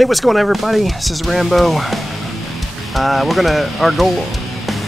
Hey, what's going on, everybody? This is Rambow. Uh, we're gonna our goal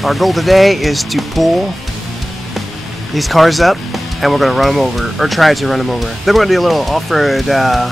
our goal today is to pull these cars up, and we're gonna run them over or try to run them over. Then we're gonna do a little off-road uh,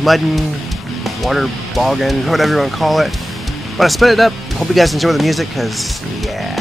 mudding, water bogging, whatever you want to call it. But I sped it up. Hope you guys enjoy the music, cause yeah,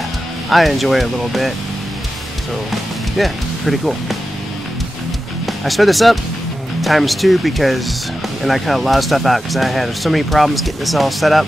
I enjoy it a little bit. So yeah, pretty cool. I sped this up times two because, and I cut a lot of stuff out because I had so many problems getting this all set up.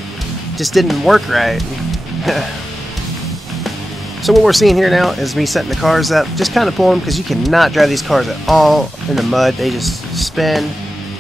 Just didn't work right. so what we're seeing here now is me setting the cars up, just kind of pulling them because you cannot drive these cars at all in the mud. They just spin.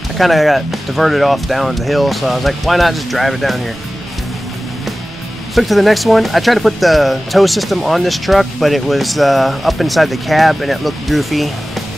I kind of got diverted off down the hill, so I was like, why not just drive it down here? Look to the next one. I tried to put the tow system on this truck, but it was uh, up inside the cab and it looked goofy.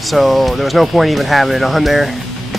So there was no point even having it on there.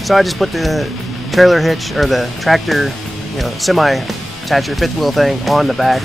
So I just put the trailer hitch or the tractor, you know, semi attach fifth wheel thing on the back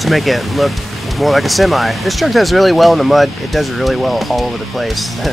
to make it look more like a semi. This truck does really well in the mud. It does really well all over the place.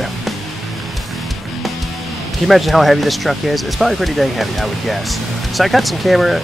Can you imagine how heavy this truck is? It's probably pretty dang heavy, I would guess. So I cut some camera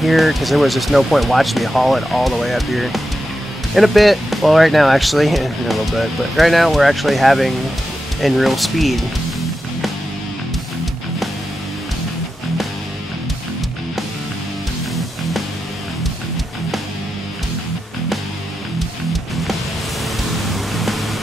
here because there was just no point watching me haul it all the way up here in a bit, well right now actually, in a little bit, but right now we're actually having in real speed.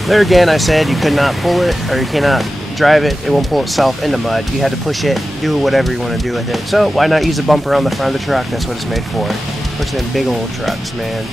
There again, I said you could not pull it, or you cannot drive it. It won't pull itself in the mud. You had to push it, do whatever you want to do with it. So why not use a bumper on the front of the truck? That's what it's made for. Especially them big old trucks, man.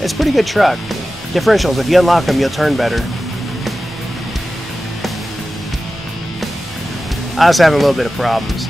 It's a pretty good truck. Differentials, if you unlock them, you'll turn better. I was having a little bit of problems.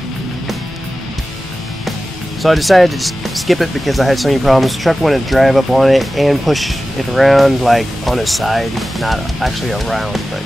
So I decided to skip it because I had so many problems. The truck wanted to drive up on it and push it around like on its side, not actually around, but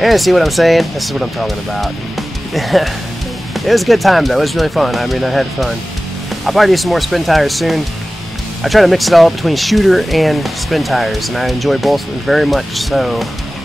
and see what I'm saying? This is what I'm talking about. it was a good time though. It was really fun. I mean, I had fun. I'll probably do some more spin tires soon. I try to mix it all up between shooter and spin tires, and I enjoy both very much. So,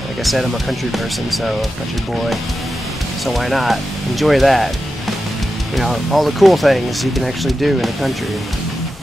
like I said, I'm a country person, so country boy. So why not enjoy that? You know, all the cool things you can actually do in the country,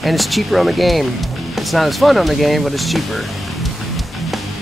and it's cheaper on the game. It's not as fun on the game, but it's cheaper.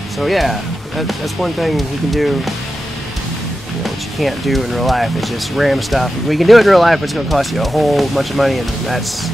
So yeah, that, that's one thing you can do. You know, what you can't do in real life is just ram stuff. We can do it in real life, but it's going to cost you a whole bunch of money, and that's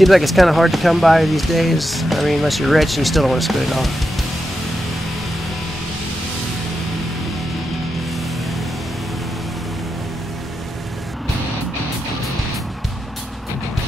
Seems like it's kind of hard to come by these days. I mean, unless you're rich and you still don't want to spend it all.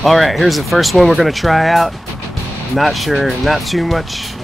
All right, here's the first one we're going to try out. Not sure, not too much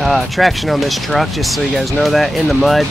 uh, traction on this truck, just so you guys know that, in the mud.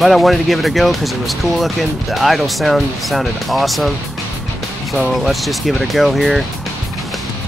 But I wanted to give it a go because it was cool looking. The idle sound sounded awesome. So let's just give it a go here.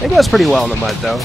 It goes pretty well in the mud though.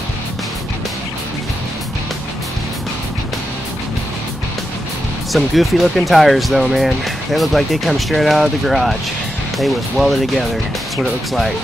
Some goofy looking tires though, man. They look like they come straight out of the garage. They was welded together. That's what it looks like.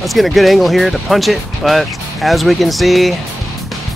Let's get a good angle here to punch it, but as we can see,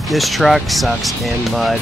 this truck sucks in mud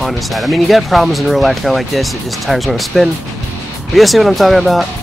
on the side. I mean, you got problems in real life kind of like this. It just tires want to spin. But you see what I'm talking about?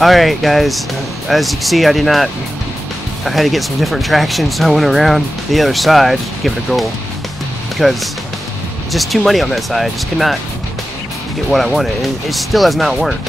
Alright guys, as you can see I did not, I had to get some different traction so I went around the other side to give it a go because just too muddy on that side, I just could not get what I wanted and it still has not worked.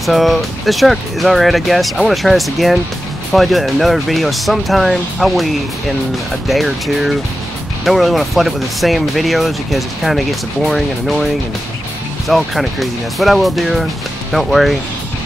So this truck is alright I guess, I want to try this again, probably do it in another video sometime, probably in a day or two. Don't really want to flood it with the same videos because it kind of gets boring and annoying and it's all kind of craziness. But I will do, don't worry,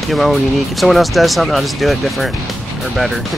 do my own unique. If someone else does something, I'll just do it different or better.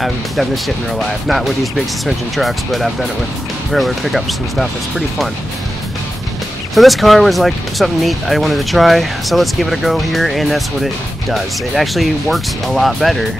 I've done this shit in real life. Not with these big suspension trucks, but I've done it with regular pickups and stuff. It's pretty fun. So this car was like something neat I wanted to try. So let's give it a go here, and that's what it does. It actually works a lot better.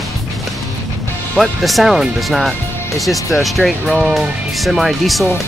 But the sound is not. It's just a straight roll semi-diesel.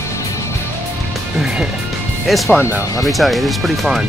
it's fun though, let me tell you, it is pretty fun.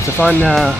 It's a fun uh,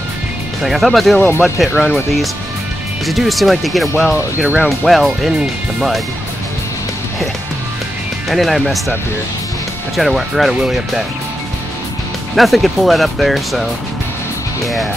thing. I thought about doing a little mud pit run with these, because they do seem like they get a well, get around well in the mud. and then I messed up here. I tried to ride a wheelie up that. Nothing could pull that up there, so yeah.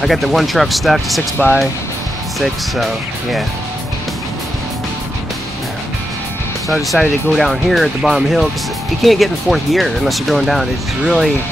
I got the one truck stuck to 6 by 6 so yeah. So I decided to go down here at the bottom hill because you can't get in fourth gear unless you're going down. It's really,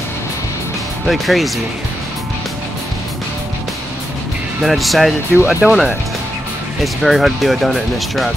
really crazy. Then I decided to do a donut. It's very hard to do a donut in this truck.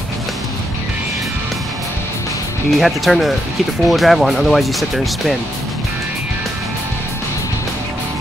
You have to turn the keep the four-wheel drive on, otherwise you sit there and spin.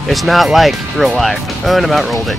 It's not like real life. Oh, and about rolled it.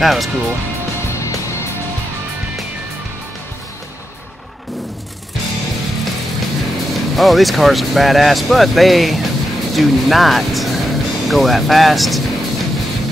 That was cool. Oh, these cars are badass, but they do not go that fast.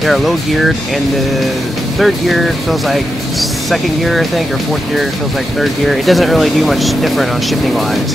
They're low geared, and the third gear feels like second gear, I think, or fourth gear feels like third gear. It doesn't really do much different on shifting wise.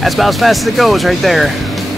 That's about as fast as it goes right there.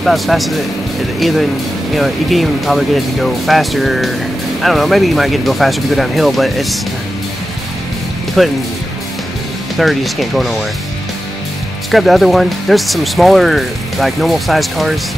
About as fast as it, it even, you know, you can even probably get it to go faster. I don't know, maybe you might get it to go faster if you go downhill, but it's, you put in 30, you just can't go nowhere. Let's grab the other one. There's some smaller, like normal sized cars,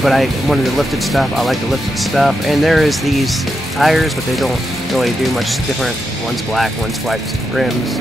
but I wanted the lifted stuff. I like the lifted stuff. And there is these tires, but they don't really do much different. One's black, one's white rims.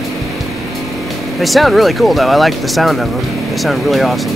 They sound really cool though. I like the sound of them. They sound really awesome.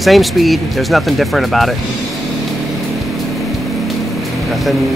Same speed. There's nothing different about it. Nothing,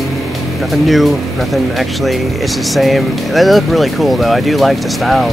nothing new. Nothing actually. It's the same. They look really cool though. I do like the style,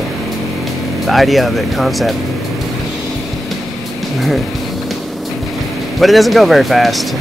the idea of it, concept. but it doesn't go very fast.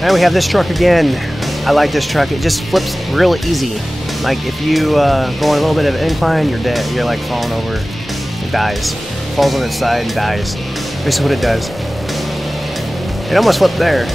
And we have this truck again. I like this truck. It just flips real easy. Like if you uh, go on a little bit of an incline, you're dead. You're like falling over and dies. Falls on its side and dies. This is what it does. It almost flipped there.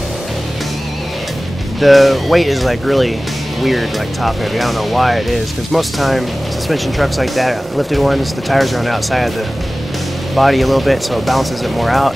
The weight is like really weird, like top heavy. I don't know why it is, because most of the time, suspension trucks like that, lifted ones, the tires are on the outside of the body a little bit, so it balances it more out.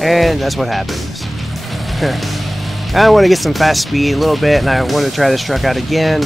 And that's what happens. I want to get some fast speed a little bit, and I wanted to try this truck out again.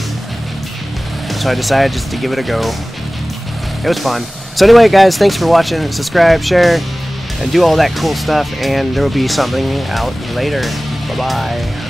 So I decided just to give it a go. It was fun. So anyway, guys, thanks for watching. Subscribe, share, and do all that cool stuff. And there will be something out later. Bye-bye.